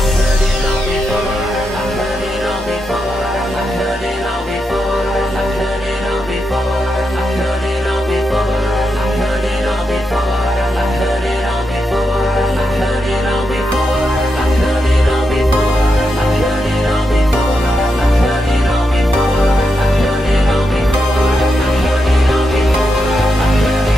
I heard it all before. I heard it all before. I heard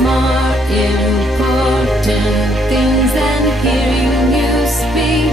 More important things than hearing you speak.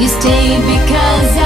You stay because I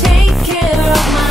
take care of myself.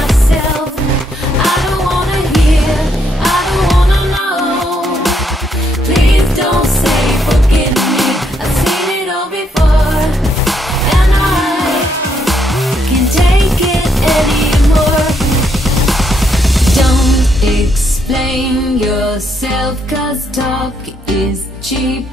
Explain yourself, cause talk is cheap.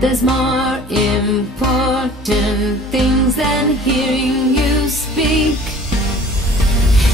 There's more important things than hearing you speak.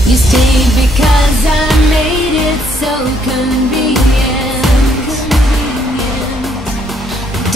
You stayed because I made it so convenient.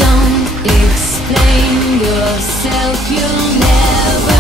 Don't explain yourself, you'll never